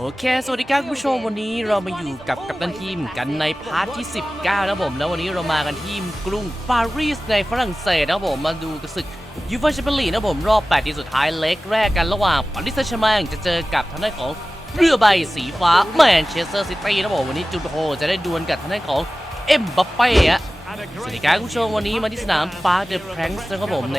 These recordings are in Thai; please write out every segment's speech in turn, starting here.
โอเค สวัสดีครับคุณผู้ชมวันนี้เรามาอยู่กับกัปตันทีมกันในพาร์ทที่ 19นะผมแล้ววันนี้เรามากันที่กรุงปารีสในฝรั่งเศสนะผมมาดูกระศึกยูฟ่าแชมเปี้ยนลีกนะผมรอบ8ทีสุดท้ายเล็กแรกกันระหว่างปารีสแซงต์แชร์แมงจะเจอกับทางด้านของเรือใบสีฟ้าแมนเชสเตอร์ซิตี้นะผมวันนี้จุดโฮจะได้ดวลกับทางด้านของเอ็มบัปเป้ฮะ สวัสดีครับคุณผู้ชมวันนี้มาที่สนามปาร์คเดอะแพรงส์นะครับผมใน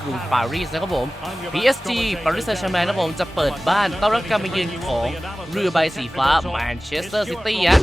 กรุงปารีสนะครับผม PSG ปารีสแซงต์แชร์แมนนะครับผมจะเปิดบ้านต้อนรับการมาเยือนของเรือใบสีฟ้าแมนเชสเตอร์ซิตี้ฮะ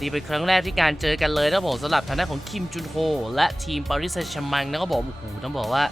นี่เป็นครั้งแรกที่การเจอกันเลยนะครับผมสำหรับทางด้านของคิมจุนโฮและทีมปารีสแซงต์แชร์แมนนะครับผมโอ้โหต้องบอกว่า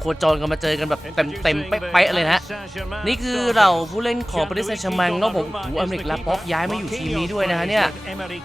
โคจรกันมาเจอกันแบบเต็มๆเป๊ะๆเลยนะฮะนี่คือเราผู้เล่นของปารีสแซงต์แชร์แมงนะครับผมโอ้โหอเมริกลาป็อกย้ายมาอยู่ทีมนี้ด้วยนะฮะเนี่ย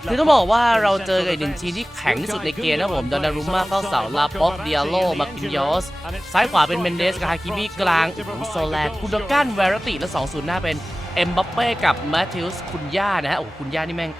คือต้องบอกว่าเราเจอกับอีกหนึ่งทีมที่แข็งที่สุดในเกมนะครับผมดอนนารุมมาเข้าเสาลาป็อกเดียโลมาคินยอสซ้ายขวาเป็นเมนเดสกับฮาคิมิกลางโอ้โหโซแลกคุนดกันเวรติและ2 0หน้าเป็นเอ็มบัปเป้กับแมทธิวส์คุณย่านะฮะโอ้โหคุณย่านี่แม่ง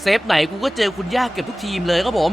เซฟไหนกูก็เจอคุณย่าเกือบทุกทีมเลยครับผม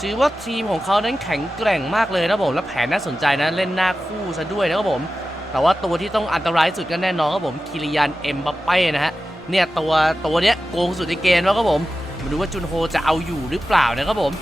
ถือว่าทีมของเขานั้นแข็งแกร่งมากเลยนะผมและแผนน่าสนใจนะเล่นหน้าคู่ซะด้วยนะครับผม แต่ว่าตัวที่ต้องอันตรายสุดก็แน่นอนครับผมคิริยันเอ็มบัปเป้นะฮะเนี่ยตัวตัวเนี้ยโกงสุดในเกมแล้วครับผมมาดูว่าจุนโฮจะเอาอยู่หรือเปล่านะครับผม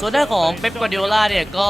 ส่วนด้านของเป๊ปกวาร์ดิโอลาเนี่ยก็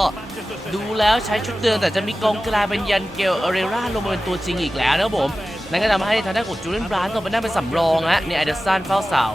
ดูแล้วใช้ชุดเดิมแต่จะมีกองกลางเป็นยันเกลเอเรราลงมาเป็นตัวจริงอีกแล้วนะครับผมนั่นก็ทำให้ทางด้านของจูเลียนบรานต์ต้องไปนั่งเป็นสำรองฮะเนี่ยไอเดอร์สันเฝ้าเสา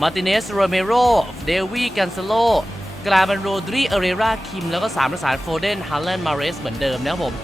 มาร์ติเนสโรเมโรเดวี่กันเซโล กลางเป็นโรดรีเอเรราคิม แล้วก็สามประสานโฟเดนฮาร์แลนด์มาเรสเหมือนเดิมนะครับผม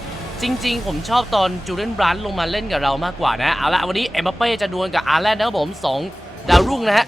จริง ๆ ผมชอบตอนจูเลียนบรันลงมาเล่นกับเรามากกว่านะ เอาละวันนี้เอ็มบัปเป้จะดวลกับอาร์แลนด์นะครับผม 2 ดาวรุ่งนะฮะ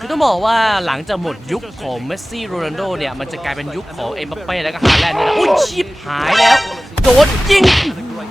คือต้องบอกว่าหลังจากหมดยุคของเมสซี่โรนัลโดเนี่ย มันจะกลายเป็นยุคของเอ็มบัปเป้แล้วก็ฮาร์แลนด์นี่นะอุ้ยชิบหายแล้ว โดนยิง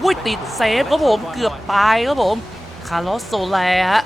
อุ้ยติดเซฟครับผมเกือบตายครับผมคาร์ลอสโซแลฮะ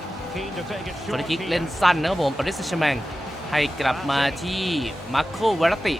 ฟรีคิกเล่นสั้นนะครับผมปาริสแซชร์แมง ให้กลับมาที่มาร์โคเวรติ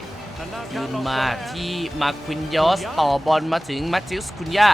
ยืนมาที่มาควินยอสต่อบอลมาถึงมัตติอุสคุนยา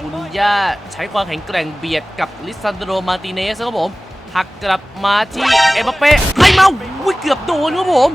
คุนยาใช้ความแข็งแกร่งเบียดกับลิซันโดมาติเนสครับผมหักกลับมาที่เอมบัปเป้ให้มาอุ้ยเกือบโดนครับผม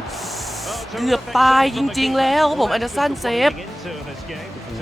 เกือบตายจริง ๆ แล้วครับผมแอนเดอร์สันเซฟ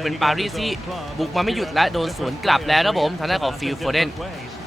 เป็นปารีสที่บุกมาไม่หยุดและโดนสวนกลับแล้วนะครับผมทางด้านของฟิลโฟเดน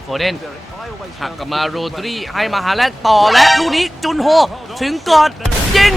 ฟเดนหักกลับมาโรดรีให้มาฮาแลนด์ต่อและลูกนี้จุนโฮ ถึงก่อนยิง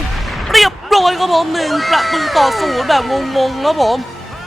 เรียบร้อยครับผมหนึ่งประตูต่อศูนย์แบบงงๆครับผม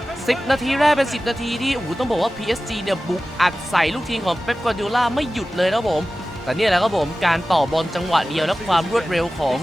10 นาทีแรกเป็น 10 นาทีที่โอ้โหต้องบอกว่า PSG เนี่ยบุกอัดใส่ลูกทีมของเป๊ปกวาร์ดิโอลาไม่หยุดเลยนะผม แต่เนี่ยแหละครับผมการต่อบอลจังหวะเดียวและความรวดเร็วของ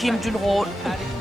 คิมจุนโฮ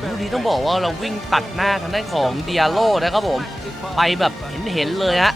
ลูกนี้ต้องบอกว่าเราวิ่งตัดหน้าทางด้านของเดียโลนะครับผม ไปแบบเห็นๆเลยฮะ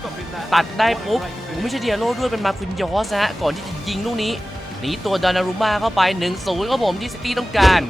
ตัดได้ปุ๊บโอ้ไม่ใช่เดียโลด้วยเป็นมาควินยอสนะฮะก่อนที่จะยิงลูกนี้หนีตัวดานารุมาเข้าไป 1-0ครับผมที่ซิตี้ต้องการ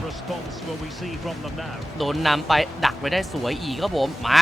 โดนนำไปดักไปได้สวยอีกครับผมมา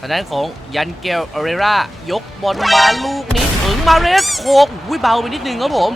ทางด้านของยันเกลเอเรรายกบอลมาลูกนี้ถึงมาเรสโคกอุ้ยเบาไปนิดนึงครับผม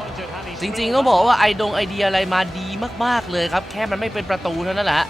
จริงๆต้องบอกว่าไอดงไอเดียอะไรมาดีมากๆเลยครับ แค่มันไม่เป็นประตูเท่านั้นแหละ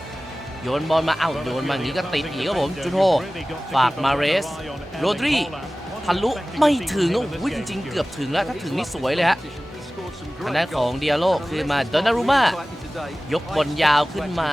โยนบอลมาเอ้าโยนมาอย่างนี้ก็ติดอีกครับผมจุนโฮฝากมาเรสโรดรีทะลุไม่ถึงโอ้โหจริง ๆ เกือบถึงแล้วถ้าถึงนี่สวยเลยฮะทางด้านของเดียโลคือมาดอนนารุมายกบอลยาวขึ้นมา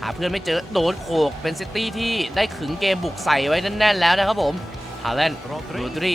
หาเพื่อนไม่เจอโดนโขกเป็นซิตี้ที่ได้ขึงเกมบุกใส่ไว้แน่นๆแล้วนะครับผมฮาแลนด์โรดรี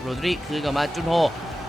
โรดรีคืนกลับมาจุนโฮ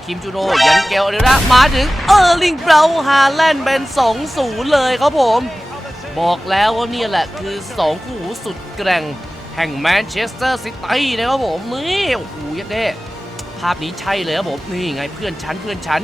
คิมจูโนยันเกลเดระมาถึงเออร์ลิงเบราฮาแลนด์เป็น 2-0 เลยครับผม บอกแล้วว่านี่แหละคือ 2 คู่หูสุดแกร่ง แห่งแมนเชสเตอร์ซิตี้นะครับผมนี่โอ้โหยัดเด้ภาพนี้ใช่เลยครับผม นี่ไงเพื่อนชั้นเพื่อนชั้น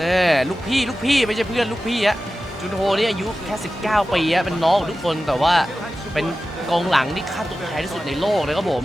นี่ลูกพี่ลูกพี่ไม่ใช่เพื่อนลูกพี่อะจุนโฮนี่อายุแค่ 19 ปีอะเป็นน้องของทุกคนแต่ว่าเป็นกองหลังที่ค่าตัวแพงที่สุดในโลกเลยครับผม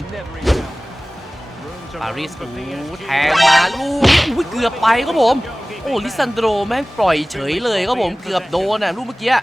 ปารีสโอ้โหแทงมาลูกนี้อุ้ยเกือบไปครับผม โอ้ลิซันโดรแม่งปล่อยเฉยเลยครับผมเกือบโดนอะลูกเมื่อกี้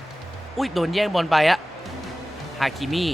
อุ้ยโดนแย่งบอลไปอะฮาคิมิ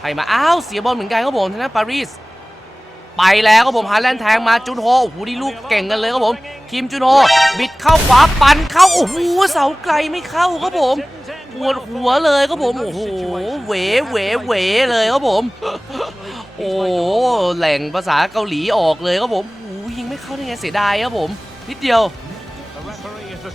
ให้มาอ้าวเสียบอลเหมือนกันครับผมทางด้านปารีสไปแล้วครับผมฮาแลนด์แทงมาจุนโฮโอ้โหนี่ลูกเก่งกันเลยครับผมคิมจุนโฮบิดเข้าขวาปันเข้าโอ้โหเสาไกลไม่เข้าครับผม ปวดหัวเลยครับผมโอ้โหเวเวเวเลยครับผม โอ้โหแหล่งภาษาเกาหลีออกเลยครับผมโอ้ยิงไม่เข้าได้ไงเสียดายครับผมนิดเดียว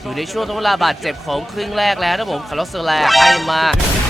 อยู่ในช่วงทดเวลาบาดเจ็บของครึ่งแรกแล้วนะผมคาร์ลอสเซอร์แลให้มา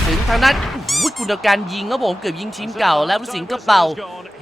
ถึงทางนั้นวุฒิกุลการยิงครับผมเกือบยิงทีมเก่า แล้วผู้สิงก็เป่า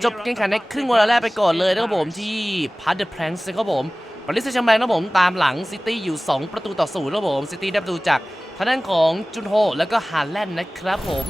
จบการแข่งขันในครึ่งเวลาแรกไปก่อนเลยนะครับผมที่พาร์เดอร์แพลงส์ครับผม ปารีสแซงต์แชร์แมงนะผมตามหลังซิตี้อยู่ 2 ประตูต่อศูนย์นะผมซิตี้ได้ประตูจากทางด้านของจุนโฮแล้วก็ฮาแลนด์นะครับผม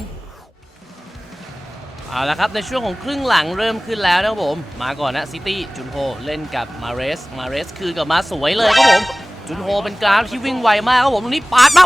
เอาละครับในช่วงของครึ่งหลังเริ่มขึ้นแล้วนะครับผม มาก่อนนะซิตี้จุนโฮเล่นกับมาเรสมาเรสคืนกลับมาสวยเลยครับผมจุนโฮเป็นกราฟที่วิ่งไวมากครับผมตรงนี้ปาดมา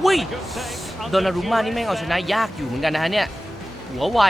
โอ้ยโดนารุมมานี่แม่งเอาชนะยากอยู่เหมือนกันนะฮะเนี่ยหัวไว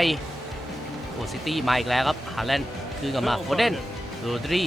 โอซิตี้มาอีกแล้วครับฮาแลนด์คืนกลับมาโฟเดนโรดรี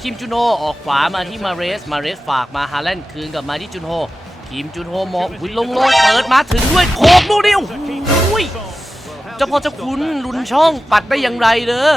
คิมจุนโฮออกขวามาที่มาเรส มาเรสฝากมาฮาแลนด์คืนกลับมาที่จุนโฮคิมจุนโฮมองหุ่นลงลงเปิดมาถึงด้วยโคกดูดิโอ้ยเจ้าพ่อเจ้าคุณลุนช่องปัดได้อย่างไรเด้อ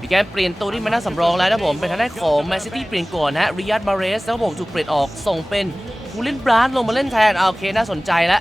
มีการเปลี่ยนตัวที่มานั่งสำรองแล้วนะผมเป็นทางด้านของแมนซิตี้เปลี่ยนก่อนนะริยัตมาเรสแล้วผมถูกเปลี่ยนออกส่งเป็นฮูลินบรานลงมาเล่นแทนอ่าโอเคน่าสนใจแล้ว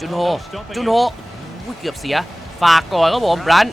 จุนโฮจุนโฮอุ้ยเกือบเสีย ฝากก่อนครับผมบรัน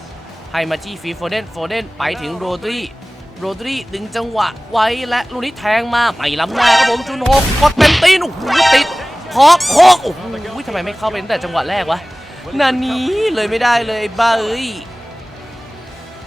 ให้มาจี้ฟีโฟเดนโฟเดนไปถึงโรดรี โรดรีดึงจังหวะไว้และลูกนี้แทงมาไม่ล้ำหน้าครับผมจุนโฮกดเต็มตีนโอ้โหติดพอกโคกโอ้โหทำไมไม่เข้าไปตั้งแต่จังหวะแรกวะนานี้เลยไม่ได้เลยบ้าเอ้ย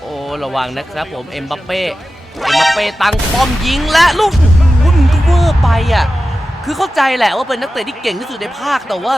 โอ้ระวังนะครับผมเอ็มบัปเป้เอ็มบัปเป้ตั้งป้อมยิงและลูกโอ้โหมันก็เวอร์ไปอะคือเข้าใจแหละว่าเป็นนักเตะที่เก่งที่สุดในภาคแต่ว่า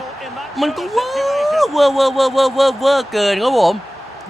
มันก็เวอร์เวอร์เวอร์เวอร์เวอร์เวอร์เวอร์เกินครับผม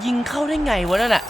ยิงเข้าได้ไงวะนั่นน่ะ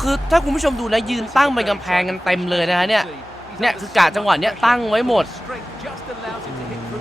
คือถ้าคุณผู้ชมดูนะยืนตั้งเป็นกำแพงกันเต็มเลยนะฮะเนี่ยเนี่ยคือกะจังหวะเนี้ยตั้งไว้หมด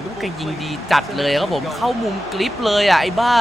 ลูกก็ยิงดีจัดเลยครับผมเข้ามุมกริปเลยอะไอ้บ้า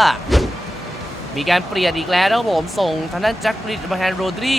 มีการเปลี่ยนอีกแล้วนะครับผมส่งทางด้านแจ็คกริดมาแทนโรดรี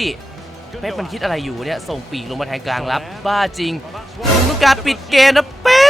เป๊ปมันคิดอะไรอยู่เนี่ยส่งปีกลงมาแทนกลางรับ บ้าจริงต้องการปิดเกมนะเป๊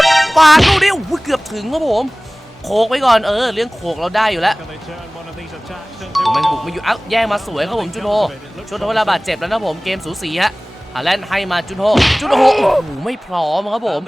ปปาดลูกนี้โอ้โหเกือบถึงครับผม โขกไว้ก่อนเออเรื่องโขกเราได้อยู่แล้วแม่งบุกมาอยู่เอ้าแย่งมาสวยครับผมจุนโฮชุดเวลาบาดเจ็บแล้วนะผมเกมสูสีฮะฮาแลนด์ให้มาจุนโฮจุนโฮโอ้โหไม่พร้อมครับผม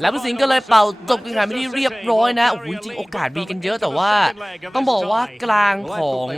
แล้วผู้สิงก็เลยเป่าจบการแข่งขันไม่ได้เรียบร้อยนะโอ้โหจริงโอกาสมีกันเยอะแต่ว่า ต้องบอกว่ากลางของ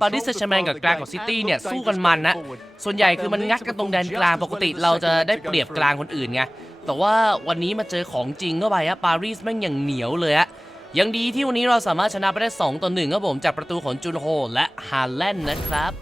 ปารีสแซชแมงกับกลางของซิตี้เนี่ยสู้กันมันนะ ส่วนใหญ่คือมันงัดกันตรงแดนกลางปกติเราจะได้เปรียบกลางคนอื่นไงแต่ว่าวันนี้มาเจอของจริงเข้าไปฮะปารีสแม่งอย่างเหนียวเลยฮะ ยังดีที่วันนี้เราสามารถชนะไปได้ 2 ต่อ 1 ครับผม จากประตูของจุนโฮและฮาแลนด์นะครับ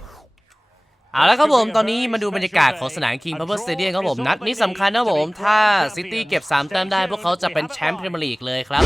เอาละครับผม ตอนนี้มาดูบรรยากาศของสนาม King Power Stadium ครับผม นัดนี้สำคัญนะผม ถ้าซิตี้เก็บ 3 แต้มได้ พวกเขาจะเป็นแชมป์พรีเมียร์ลีกเลยครับ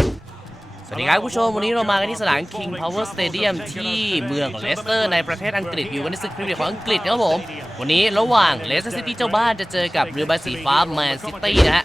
สวัสดีครับผู้ชม วันนี้เรามากันที่สนาม King Power Stadium ที่เมืองเลสเตอร์ในประเทศอังกฤษอยู่กันในศึกพรีเมียร์ของอังกฤษนะครับผม วันนี้ระหว่างเลสเตอร์ซิตี้เจ้าบ้านจะเจอกับเรือใบสีฟ้าแมนซิตี้นะฮะ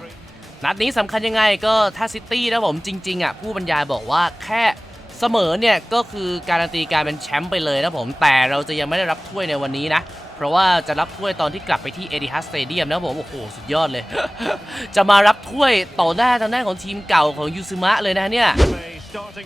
นัดนี้สำคัญยังไงก็ถ้าซิตี้นะผมจริงๆอะผู้บรรยายบอกว่าแค่เสมอเนี่ยก็คือการันตีการเป็นแชมป์ไปเลยนะผมแต่เราจะยังไม่ได้รับถ้วยในวันนี้นะ เพราะว่าจะรับถ้วยตอนที่กลับไปที่เอดิฮัสสเตเดียมนะผมโอ้โหสุดยอดเลย จะมารับถ้วยต่อหน้าทางด้านของทีมเก่าของยูซึมะเลยนะเนี่ย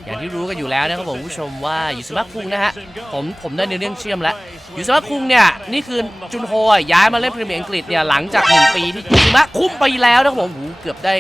อย่างที่รู้กันอยู่แล้วนะครับผมผู้ชมว่ายูซึมะคุงนะฮะผมผมได้ในเรื่องเชื่อมแล้วยูซึมะคุงเนี่ยนี่คือจุนโฮอะย้ายมาเล่นพรีเมียร์อังกฤษเนี่ยหลังจากหนึ่งปีที่ยูซึมะคุ้มไปแล้วนะครับผมโอ้โหเกือบได้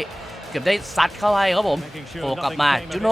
เกือบได้ซัดเข้าให้ครับผมโผล่กลับมาจุนโฮ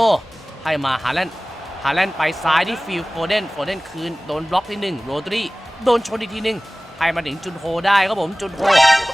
ให้มาฮาแลนด์ฮาแลนด์ไปซ้ายที่ฟิลโฟเดนโฟเดนคืนโดนบล็อกที่หนึ่งโรดรีโดนชนอีกทีหนึ่งให้มาถึงจุนโฮได้ครับผมจุนโฮ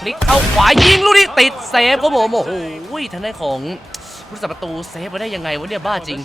พลิกเข้าขวายิงลูกนี้ติดเซฟครับผมโอ้โหทางด้านของ ผู้รักษาประตูเซฟมาได้ยังไงวะเนี่ยบ้าจริง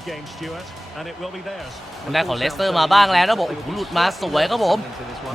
ทางด้านของเลสเตอร์มาบ้างแล้วนะบอกโอ้โหหลุดมาสวยครับผม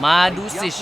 มาดูสิช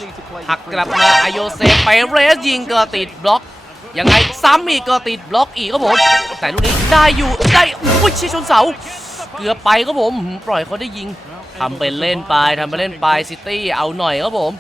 หักกลับมาอโยเซฟไปเรสยิงก็ติดบล็อกยังไงซ้ำอีกก็ติดบล็อกอีกครับผม แต่ลูกนี้ได้อยู่ได้อุ้ยเชี่ยชนเสา เกือบไปครับผมหืมปล่อยเขาได้ยิงทำเป็นเล่นไปทำเป็นเล่นไปซิตี้เอาหน่อยครับผม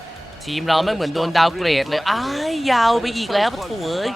ทีมเราไม่เหมือนโดนดาวเกรดเลยอ้ายยาวไปอีกแล้วปะโถ่เอ้ย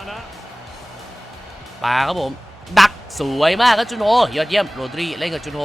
ปาครับผม ดัก สวยมากครับจุนโฮยอดเยี่ยมโรดรีเล่นกับจุนโฮ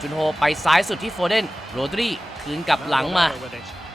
จุนโฮไปซ้ายสุดที่โฟเดนโรดรีคืนกลับหลังมา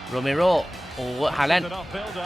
โรเมโรโอ้ฮาแลนด์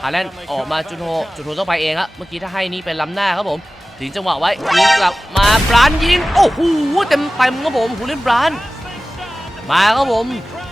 ฮาแลนด์ออกมาจุนโฮจุนโฮต้องไปเองครับเมื่อกี้ถ้าให้นี่เป็นล้ำหน้าครับผม ถึงจังหวะไว้ยิงกลับมาบรานยิง โอ้โหเต็มเต็มครับผมหูเล่นบรานมาครับผม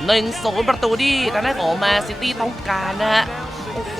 หนึ่งศูนย์ประตูที่ทางด้านของมนซิตี้ต้องการนะฮะโอ้โห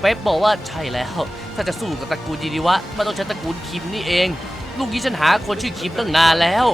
เป๊ปบอกว่าใช่แล้ว ถ้าจะสู้กับตระกูลยีดีวะมันต้องใช้ตระกูลคิมนี่เอง ลูกนี้ฉันหาคนชื่อคิมตั้งนานแล้ว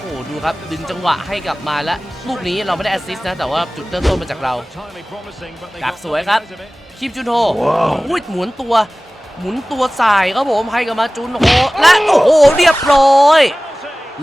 โอ้ดูครับ ดึงจังหวะให้กลับมาแล้วลูกนี้เราไม่ได้แอสซิสต์นะ แต่ว่าจุดเริ่มต้นมาจากเราดักสวยครับคิมจุนโฮอุ้ยหมุนตัว หมุนตัวสายครับผมให้กับมาจุนโฮและโอ้โหเรียบร้อย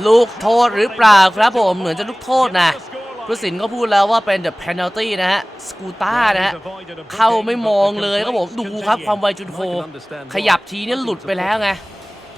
ลูกโทษหรือเปล่าครับผมเหมือนจะลูกโทษนะผู้สินก็พูดแล้วว่าเป็น the penalty นะฮะ สกูต้านะฮะ เข้าไม่มองเลยครับผม ดูครับความไวจุนโฮ ขยับทีนี่หลุดไปแล้วไง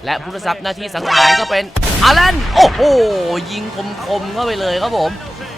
และผู้รักษาหน้าที่สังหารก็เป็นอารันโอ้โหยิงคมๆเข้าไปเลยครับผม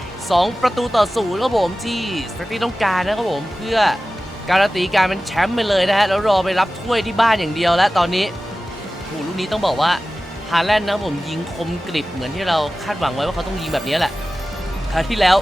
2 ประตูต่อศูนย์ครับผมที่สตีต้องการนะครับผมเพื่อการันตีการเป็นแชมป์ไปเลยนะฮะแล้วรอไปรับถ้วยที่บ้านอย่างเดียวแล้วตอนนี้โอ้ลูกนี้ต้องบอกว่าฮาแลนด์นะครับผมยิงคมกริบเหมือนที่เราคาดหวังไว้ว่าเขาต้องยิงแบบนี้แหละคราวที่แล้ว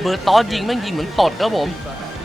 เบอร์ตอนยิงแม่งยิงเหมือนตดครับผม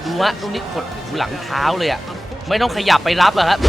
ดูฮะลูกนี้กดหลังเท้าเลยอะไม่ต้องขยับไปรับอะครับ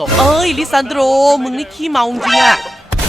ส่ง เอ้ยลิซันโดรมึงนี่ขี้เมาจริงอะ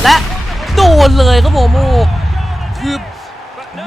และโดนเลยครับผมโอ้คือ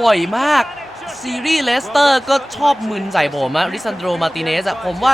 บ่อยมาก ซีรีส์เลสเตอร์ก็ชอบมึนใส่ผมอะลิซันโดรมาติเนสอะผมว่า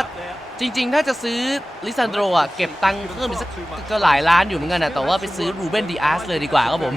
จริงๆ ถ้าจะซื้อลิซันโดรอะเก็บตังค์เพิ่มอีกสักก็หลายล้านอยู่เหมือนกันนะแต่ว่าไปซื้อรูเบนดีอาร์สเลยดีกว่าครับผม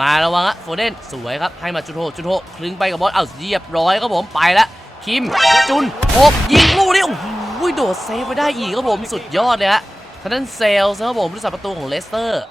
มาระวังอะโฟเดนสวยครับ ให้มาจุนโฮจุนโฮคลึงไปกับบอสเอาเรียบร้อยครับผมไปละคิมจุนโฮยิงลูกนี้โอ้โห อุ้ยโดดเซฟไปได้อีกครับผมสุดยอดเลยฮะทางด้นเซลส์ครับผมผู้รักษาประตูของเลสเตอร์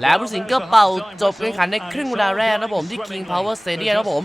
แล้วผู้สิงก็เป่าจบการแข่งขันในครึ่งเวลาแรกนะผมที่ King Power Stadium นะผม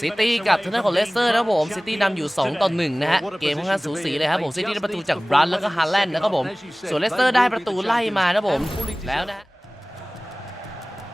ซิตี้กับทางด้นของเลสเตอร์นะผมซิตี้นำอยู่ 2 ต่อ 1 นะฮะ เกมค่อนข้างสูสีเลยครับผมซิตี้ได้ประตูจากบรันแล้วก็ฮาร์แลนด์นะครับผมส่วนเลสเตอร์ได้ประตูไล่มานะผมแล้วนะ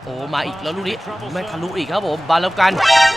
โอ้มาอีกแล้วลูกนี้ไม่ทะลุอีกครับผมบาลแล้วกัน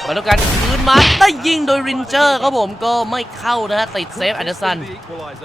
บาลแล้วกันคืนมาได้ยิงโดยรินเจอร์ครับผมก็ไม่เข้านะฮะติดเซฟแอนเดอร์สัน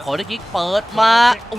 ขอได้กิกเปิดมาโอ้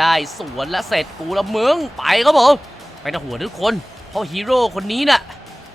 ได้สวนและเสร็จกูละเมึงไปครับผมไปนะหัวทุกคน เพราะฮีโร่คนนี้น่ะ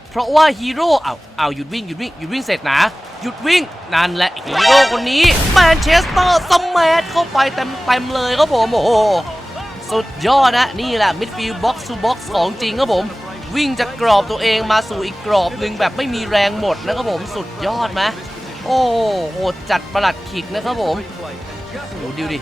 เพราะว่าฮีโร่เอาเอาหยุดวิ่งหยุดวิ่งหยุดวิ่งเสร็จนะหยุดวิ่งนั่นแหละฮีโร่คนนี้แมนเชสเตอร์สแมทเข้าไปเต็มเต็มเลยครับผมโอ้สุดยอดนะนี่แหละมิดฟิลด์บ็อกซ์ทูบ็อกซ์ของจริงครับผม วิ่งจากกรอบตัวเองมาสู่อีกกรอบหนึ่งแบบไม่มีแรงหมดนะครับผมสุดยอดไหมโอ้โหจัดประหลัดขิกนะครับผมโอ้โหดูดิ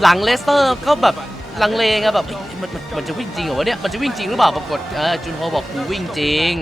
หลังเลสเตอร์ก็แบบลังเลไงแบบมันมันจะวิ่งจริงเหรอวะเนี่ยมันจะวิ่งจริงหรือเปล่าปรากฏจุนโฮบอกกูวิ่งจริง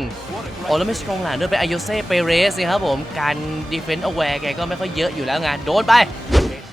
โอ้แล้วไม่สตรองหลานด้วยไปนอายเซ่เปเรสสิครับผมการดีเฟนต์เอาแวร์แกก็ไม่ค่อยเยอะอยู่แล้วไงโดนไป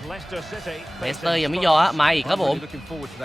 เลสเตอร์ยังไม่ยอมฮะมาอีกครับผม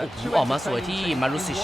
โอ้โหออกมาสวยที่มารุสิช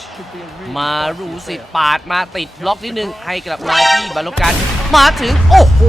มารูสิปาดมาติดบล็อกนิดนึงให้กลับมาที่บาโลกันมาถึงโอ้โห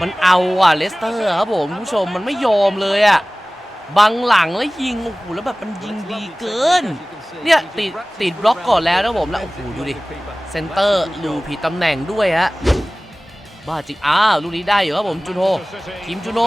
มันเอาอะเลสเตอร์ครับผมคุณผู้ชมมันไม่ยอมเลยอะบังหลังแล้วยิงโอ้โหแล้วแบบมันยิงดีเกิน เนี่ยติดติดบล็อกก่อนแล้วนะผมแล้วโอ้โหดูดิเซนเตอร์ลูผิดตำแหน่งด้วยฮะ บ้าจริงอ้าวลูกนี้ได้อยู่ครับผมจุนโฮทีมจุนโฮ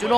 จุนโฮ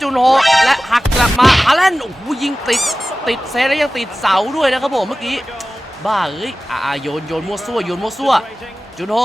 จุนโฮและหักกลับมาฮาแลนด์โอ้โหยิงติดติดเซฟแล้วยังติดเสาด้วยนะครับผมเมื่อกี้บ้าเอ้ยอ่าโยนโยนมั่วซั่วโยนมั่วซั่วจุนโฮ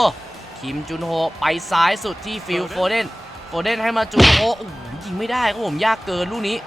คิมจุนโฮไปซ้ายสุดที่ฟิลโฟเดนโฟเดนให้มาจุนโฮโอ้โหยิงไม่ได้ครับผมยากเกินลูกนี้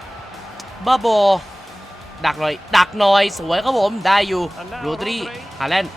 บ้าบอดักหน่อย ดักหน่อยสวยครับผมได้อยู่โรดรีฮาแลนด์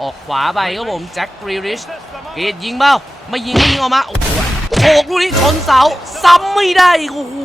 ออกขวาไปครับผมแจ็คกรีริชเกตยิงเบ้าไม่ยิงไม่ยิงออกมาโอ้โหโฉกลูกนี้ชนเสาซ้ำไม่ได้โอ้โห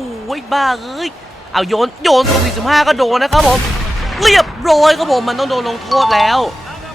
บ้าเอ้ยเอาโยนโยนตรง45 ก็โดนนะครับผมเรียบร้อยครับผมมันต้องโดนลงโทษแล้ว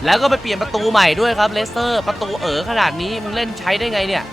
แล้วก็ไปเปลี่ยนประตูใหม่ด้วยครับเลสเตอร์ประตูเอ๋อขนาดนี้มึงเล่นใช้ได้ไงเนี่ย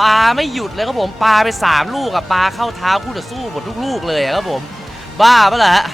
ปาไม่หยุดเลยครับผมปาไป 3 ลูกอะปาเข้าเท้าคู่ต่อสู้หมดทุกลูกเลยครับผม บ้าปะล่ะฮะ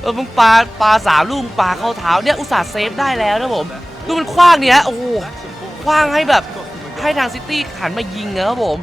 เออมึงปาปาสามลูกมึงปาเข้าเท้าเนี่ยอุตส่าห์เซฟได้แล้วนะผมดูมันคว้างเนี่ยโอ้โหคว้างให้แบบให้ทางซิตี้ขันมายิงนะครับผม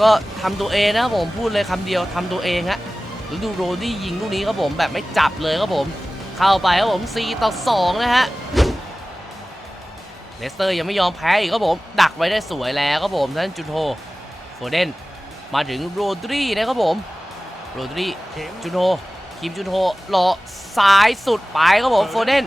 ก็ทำตัวเองนะครับผมพูดเลยคำเดียวทำตัวเองฮะแล้วดูโรดี้ยิงลูกนี้ครับผมแบบไม่จับเลยครับผม เข้าไปครับผม4ต่อ2นะฮะเลสเตอร์ยังไม่ยอมแพ้อีกครับผม ดักไว้ได้สวยแล้วครับผมท่านจุนโฮโฟเดนมาถึงโรดรีนะครับผมโรดรีจุนโฮ คิมจุนโฮรอซ้ายสุดไปครับผมโฟเดน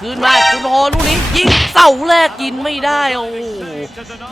คืนมาจุนโฮลูกนี้ยิงเสาแรกยินไม่ได้โอ้โห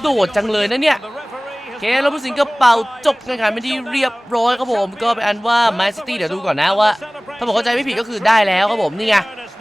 โดดจังเลยนะเนี่ยโอเคแล้วผู้สิงห์ก็เป่าจบการแข่งขันเป็นที่เรียบร้อยครับผม ก็เป็นอันว่าแมนซิตี้เดี๋ยวดูก่อนนะว่า ถ้าผมเข้าใจไม่ผิดก็คือได้แล้วครับผมนี่ไง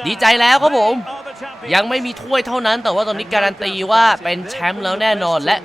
ดีใจแล้วครับผม ยังไม่มีถ้วยเท่านั้น แต่ว่าตอนนี้การันตีว่าเป็นแชมป์แล้วแน่นอน และ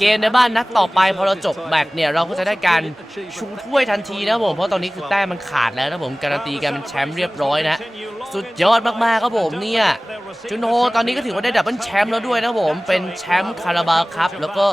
เกมในบ้านนัดต่อไปพอเราจบแมตช์เนี่ยเราก็จะได้การชูถ้วยทันทีนะผมเพราะตอนนี้คือแต้มมันขาดแล้วนะผมการันตีการเป็นแชมป์เรียบร้อยนะสุดยอดมากๆครับผมเนี่ยจุนโฮตอนนี้ก็ถือว่าได้ดับเบิลแชมป์แล้วด้วยนะผมเป็นแชมป์คาราบาวครับแล้วก็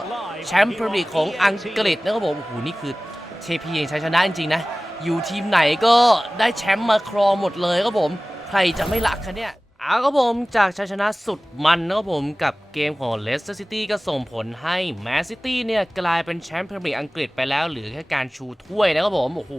แชมป์พรีเมียร์ลีกของอังกฤษนะครับผมโอ้โหนี่คือเทพียังใช้ชนะจริงๆนะอยู่ทีมไหนก็ได้แชมป์มาครองหมดเลยครับผม ใครจะไม่รักคะเนี่ย เอาครับผมจากชัยชนะสุดมันนะครับผมกับเกมของ Leicester City ก็ส่งผลให้ Man City เนี่ยกลายเป็นแชมป์พรีเมียร์อังกฤษไปแล้วเหลือแค่การชูถ้วยนะครับผม โอ้โห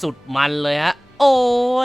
สุดมันเลยฮะ โอ้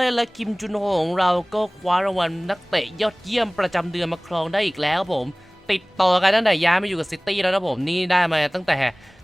ย และคิมจุนโฮของเราก็คว้ารางวัลนักเตะยอดเยี่ยมประจำเดือนมาครองได้อีกแล้วครับผม ติดต่อกันตั้งแต่ย้ายมาอยู่กับซิตี้แล้วนะผมนี่ได้มาตั้งแต่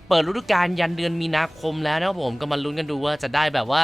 เปิดฤดูกาลยันเดือนมีนาคมแล้วนะครับผมก็มาลุ้นกันดูว่าจะได้แบบว่า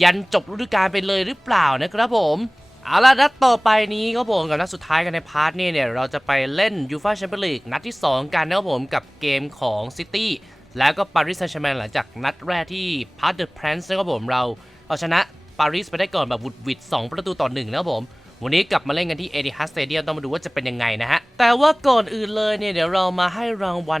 ยันจบฤดูกาลไปเลยหรือเปล่านะครับผม เอาล่ะนัดต่อไปนี้ครับผมกับนัดสุดท้ายกันในพาร์ทนี้เนี่ย เราจะไปเล่นยูฟ a าแชมเปี้ยนลีกนัดที่ 2 กันนะครับผมกับเกมของซิตี้แล้วก็ปารีสแซงต์แชร์แมงหลังจากนัดแรกที่พาร์ทเดอะแพรนส์นะครับผมเราเอาชนะปารีสไปได้ก่อนแบบวุดวิด2ประตูต่อ1นะครับผม วันนี้กลับมาเล่นกันที่เอ i ิฮัสสเตเดียมต้องมาดูว่าจะเป็นยังไงนะฮะ แต่ว่าก่อนอื่นเลยเนี่ย เดี๋ยวเรามาให้รางวัล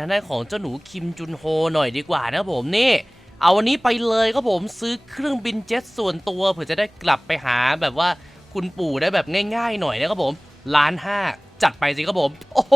ทางด้านของเจ้าหนูคิมจุนโฮหน่อยดีกว่านะครับผมนี่เอาวันนี้ไปเลยครับผมซื้อเครื่องบินเจ็ตส่วนตัวเผื่อจะได้กลับไปหาแบบว่า คุณปู่ได้แบบง่ายๆหน่อยนะครับผมล้านห้าจัดไปสิครับผม โอ้โห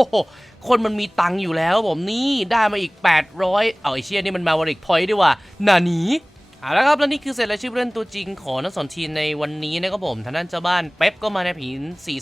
คนมันมีตังค์อยู่แล้วครับผมนี่ได้มาอีก 800 เอาไอเชียนี่มันมาวอริกพอยต์ดีกว่าหนาหนีเอาละครับ และนี่คือเสร็จแล้วชื่อเล่นตัวจริงของนักสอนทีมในวันนี้นะครับผมทางด้านเจ้าบ้านเป๊ปก็มาในผี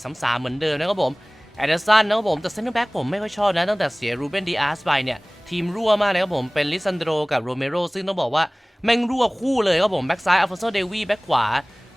4-3-3 เหมือนเดิมนะครับผมแอดเดอร์สันนะครับผม แต่เซนเตอร์แบ็กผมไม่ค่อยชอบนะ ตั้งแต่เสียรูเบนดีอาร์สไปเนี่ย ทีมรั่วมากเลยครับผมเป็นลิซันโดรกับโรเมโรซึ่งต้องบอกว่าแม่งรั่วคู่เลยครับผมแบ็กซ้ายอัลฟอนโซเดวีแบ็กขวา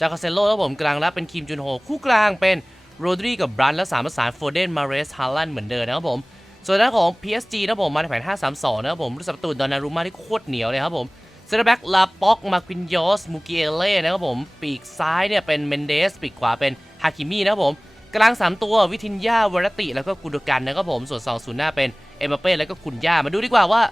จาคาเซโลครับผมกลางรับเป็นคิมจุนโฮ คู่กลางเป็นโรดรีกับบรันและสามประสานโฟเดนมาเรสฮาลันเหมือนเดิมนะครับผม ส่วนด้านของ PSG นะผมมาในแผน 5-3-2 นะครับผมรู้สับตูนดอนนารุมาที่โคตรเหนียวเลยครับผมเซนเตอร์แบ็กลาป็อกมาควินยอสมูกิเอเล่นะครับผม ปีกซ้ายเนี่ยเป็นเมนเดส ปีกขวาเป็นฮาคิมี่นะครับผม กลาง 3 ตัววิทินยาวรติ แล้วก็กุดกันนะครับผม ส่วน2ศูนย์หน้าเป็นเอ็มบัปเป้แล้วก็คุนย่ามาดูดีกว่าว่า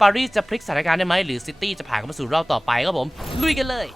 ปารีสจะพลิกสถานการณ์ได้ไหมหรือซิตี้จะผ่านเข้ามาสู่รอบต่อไปครับผม ลุยกันเลย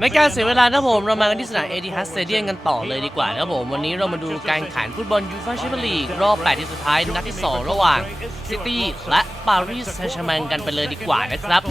ไม่การเสียเวลานะผมเรามากันที่สนามเอ i ิฮัสเตเดียมกันต่อเลยดีกว่านะครับผม วันนี้เรามาดูการแข่งขันฟุตบอลยูฟ่าแชมเปี้ยนลีกรอบ 8 ทีมสุดท้าย นัดที่ 2 ระหว่างซิตี้และปารีสแซงต์แชร์แมงกันไปเลยดีกว่านะครับ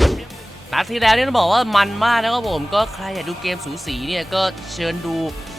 นัดที่แล้วเนี่ยต้องบอกว่ามันมากนะครับผมก็ใครอยากดูเกมสูสีเนี่ยก็เชิญดู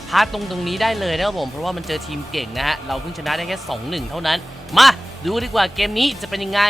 พาร์ทตรงตรงนี้ได้เลยนะครับผมเพราะว่ามันเจอทีมเก่งนะฮะเราเพิ่งชนะได้แค่ 2-1 เท่านั้น มาดูดีกว่าเกมนี้จะเป็นยังไง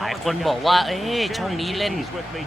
หลายคนบอกว่า เอ๊ะช่องนี้เล่น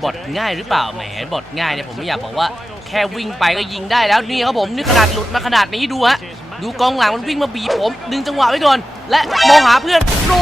บอทง่ายหรือเปล่า แหมบอทง่ายเนี่ยผมไม่อยากบอกว่าแค่วิ่งไปก็ยิงได้แล้วนี่ครับผมนี่ขนาดหลุดมาขนาดนี้ดูฮะ ดูกองหลังมันวิ่งมาบีบผม ดึงจังหวะไว้ก่อน และมองหาเพื่อนโร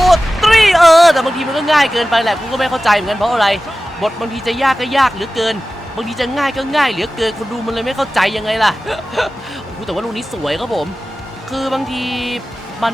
ตรีเออ แต่บางทีมันก็ง่ายเกินไปแหละกูก็ไม่เข้าใจเหมือนกันเพราะอะไร บทบางทีจะยากก็ยากเหลือเกินบางทีจะง่ายก็ง่ายเหลือเกินคนดูมันเลยไม่เข้าใจยังไงล่ะโอ้แต่ว่าลูกนี้สวยครับผม คือบางทีมัน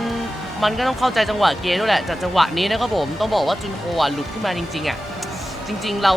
มันก็ต้องเข้าใจจังหวะเกมด้วยแหละแต่จังหวะนี้นะครับผมต้องบอกว่าจุนโฮอะหลุดขึ้นมาจริง ๆอะจริง ๆ เรา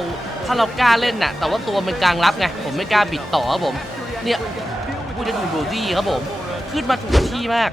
ถ้าเรากล้าเล่นน่ะ แต่ว่าตัวมันกลางรับไงผมไม่กล้าบิดต่อครับผม เนี่ยพูดจะดูโรดี้ครับผม ขึ้นมาถูกที่มาก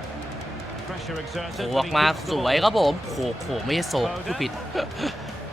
โขออกมาสวยครับผมโขกโขกไม่ใช่โศกผู้ผิด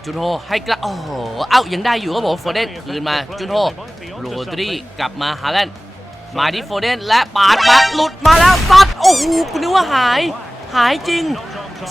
จุนโฮให้กระโอ้โหเอ้ายังได้อยู่ครับผมโฟเดนคืนมาจุนโฮโรดรีกลับมาฮาแลนด์มาที่โฟเดนและปาดมาหลุดมาแล้วซัดโอ้โหกูนึกว่าหาย หายจริง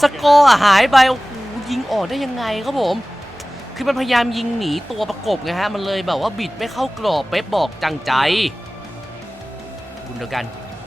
สกอร์หายไปโอ้โหยิงออกได้ยังไงครับผม คือมันพยายามยิงหนีตัวประกบไงฮะ มันเลยแบบว่าบิดไม่เข้ากรอบเป๊ปบอกจังใจคุณเดียวกัน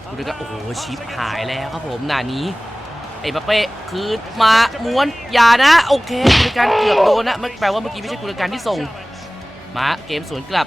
คุณเดียวกันโอ้โหชิปหายแล้วครับผมหน้านี้ไอ้ปาเป้คือมาม้วนอย่านะโอเคกุลการเกือบโดนนะมันแปลว่าเมื่อกี้ไม่ใช่กุลการที่ส่ง มาเกมสวนกลับ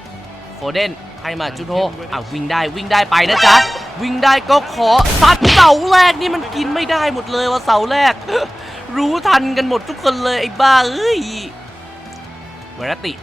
โฟเดน ให้มาจุนโฮอะวิ่งได้วิ่งได้ไปนะจ๊ะ วิ่งได้ก็ขอซัดเสาแรกนี่มันกินไม่ได้หมดเลยว่าเสาแรก รู้ทันกันหมดทุกคนเลยไอ้บ้าเอ้ยเวรติ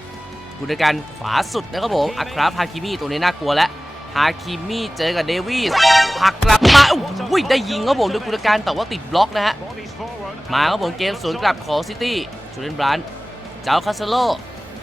กุลการขวาสุดนะครับผมอัคราฮาคิมิตัวนี้น่ากลัวแล้วฮาคิมิเจอกับเดวิสผลักกลับมาโอ้ยได้ยิงครับผมโดยกุลการแต่ว่าติดบล็อกนะฮะ มาครับผมเกมสวนกลับของซิตี้จูเลนบรันเจ้าคาเซโล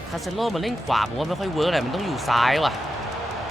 คาเซโลมันเล่นขวาผมว่าไม่ค่อยเวิร์กเลยมันต้องอยู่ซ้ายว่ะ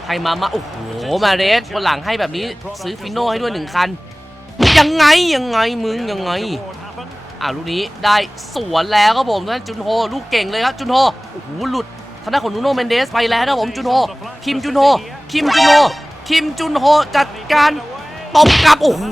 ให้มามาโอ้โหมาเรสวันหลังให้แบบนี้ซื้อฟิโน่ให้ด้วยหนึ่งคัน ยังไงยังไงมึงยังไงอ่าลูกนี้ได้สวนแล้วครับผมท่านจุนโฮลูกเก่งเลยครับจุนโฮโอ้โหหลุดทางด้านของนูโนเมนเดสไปแล้วนะครับผมจุนโฮคิมจุนโฮคิมจุนโฮคิมจุนโฮจัดการตบกลับโอ้โห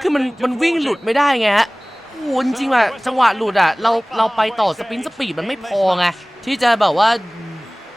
คือมันมันวิ่งหลุดไม่ได้ไงฮะโอ้จริงๆอะจังหวะหลุดอะเราเราไปต่อสปินสปีดมันไม่พอไงที่จะแบบว่า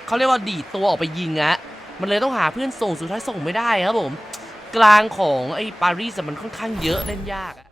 เขาเรียกว่าดีดตัวออกไปยิงอะมันเลยต้องหาเพื่อนส่งสุดท้ายส่งไม่ได้ครับผม กลางของไอ้ปารีสมันค่อนข้างเยอะเล่นยากอะ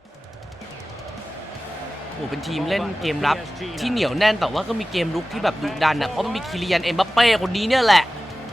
โอ้เป็นทีมเล่นเกมรับที่เหนียวแน่นแต่ว่าก็มีเกมลุกที่แบบดุดันอะเพราะมันมีคิริยันเอ็มบัปเป้คนนี้เนี่ยแหละ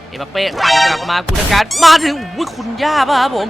เอ็มบัปเป้ตัดกลับมากุณการมาถึงอุ้ยคุณย่าป่ะครับผม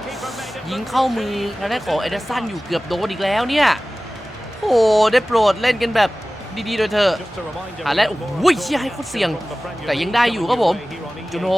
ยิงเข้ามือทางด้านของเอเดอร์สันอยู่เกือบโดนอีกแล้วเนี่ยโอ้ได้โปรดเล่นกันแบบ ดีๆโดยเธอะหาและโอ้ยเชี่ยให้โคตรเสี่ยง แต่ยังได้อยู่ครับผมจุนโฮ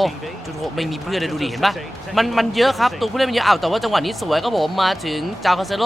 จุนโฮไม่มีเพื่อนเลยดูดิเห็นปะมันมันเยอะครับตัวผู้เล่นมันเยอะเอาแต่ว่าจังหวะนี้สวยครับผมมาถึงจาวคาเซโล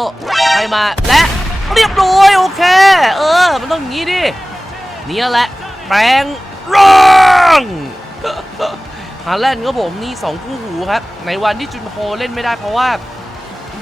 ให้มาและเรียบร้อยโอเค เออ มันต้องอย่างนี้ดินี่แหละแปลงร่างฮาแลนด์ครับผมนี่ 2 คู่หูครับ ในวันที่จุนโฮเล่นไม่ได้เพราะว่า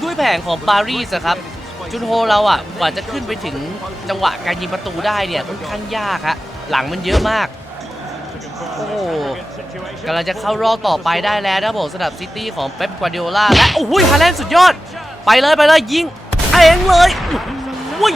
ด้วยแผงของปารีสอะครับ จุนโฮเราอะกว่าจะขึ้นไปถึงจังหวะการยิงประตูได้เนี่ยค่อนข้างยากฮะหลังมันเยอะมาก โอ้โหกำลังจะเข้ารอบต่อไปได้แล้วนะผมสำหรับซิตี้ของเป๊ปกวาร์ดิโอลาและโอ้ยฮาแลนด์สุดยอด ไปเลยไปเลยยิงเองเลยโอ้ย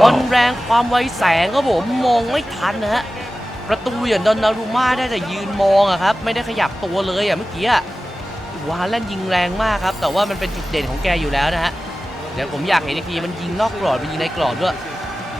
บอลแรงความไวแสงครับผมมองไม่ทันนะฮะประตูอย่างดอนนารูมาได้แต่ยืนมองอะครับไม่ได้ขยับตัวเลยอะเมื่อกี้อะวาแลนยิงแรงมากครับ แต่ว่ามันเป็นจุดเด่นของแกอยู่แล้วนะฮะ เดี๋ยวผมอยากเห็นอีกทีมันยิงนอกกรอบมันยิงในกรอบด้วย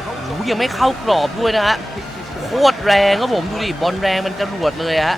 โอ้โหยังไม่เข้ากรอบด้วยนะฮะโคตรแรงครับผมดูดิบอลแรงมันจรวดเลยฮะ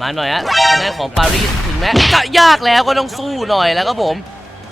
มาหน่อยฮะทางด้านของปารีสถึงแม้จะยากแล้วก็ต้องสู้หน่อยแล้วครับผม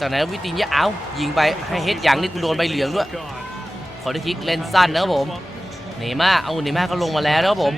จากนั้นวิตินยะเอายิงไปให้เฮ็ดย่างนี่กูโดนใบเหลืองด้วยขอได้คิกเล่นสั้นนะครับผมเนม่าเอาเนม่าก็ลงมาแล้วนะครับผม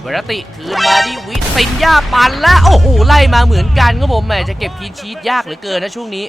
เวรติคืนมาที่วิตินยาปันแล้วโอ้โหไล่มาเหมือนกันครับผมแหมจะเก็บคีนชีตยากเหลือเกินนะช่วงนี้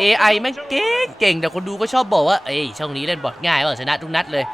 AI แม่งเก่งเก่งแต่คนดูก็ชอบบอกว่าเอ้ยช่องนี้เล่นบอทง่ายว่าชนะทุกนัดเลย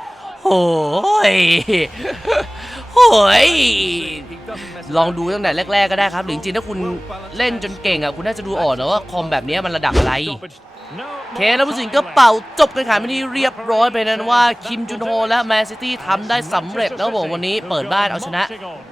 โอ้ยโอ้ยลองดูตั้งแต่แรก ๆ ก็ได้ครับหรือจริงๆถ้าคุณเล่นจนเก่งอะคุณน่าจะดูออกนะว่าคอมแบบนี้มันระดับอะไร เคแล้วผู้สินก็เป่าจบการแข่งขันไปที่เรียบร้อยไปนั้นว่า คิมจุนโฮและแมนซิตี้ทำได้สำเร็จแล้วผมวันนี้เปิดบ้านเอาชนะ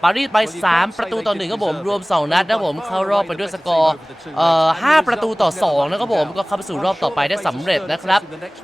ปารีสไป 3 ประตูต่อหนึ่งครับผมรวม 2 นัดนะครับผมเข้ารอบไปด้วยสกอร์เอ่อ5ประตูต่อ2นะครับผมก็เข้าไปสู่รอบต่อไปได้สำเร็จนะครับ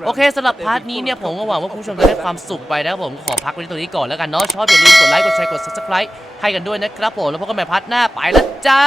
โอเคสำหรับพาร์ทนี้เนี่ยผมก็หวังว่าคุณผู้ชมจะได้ความสุขไปนะครับผมขอพักไว้ที่ตรงนี้ก่อนแล้วกันเนาะชอบอย่าลืมกดไลค์กดแชร์กด subscribe ให้กันด้วยนะครับผมแล้วพบกันใหม่พาร์ทหน้าไปแล้วจ้า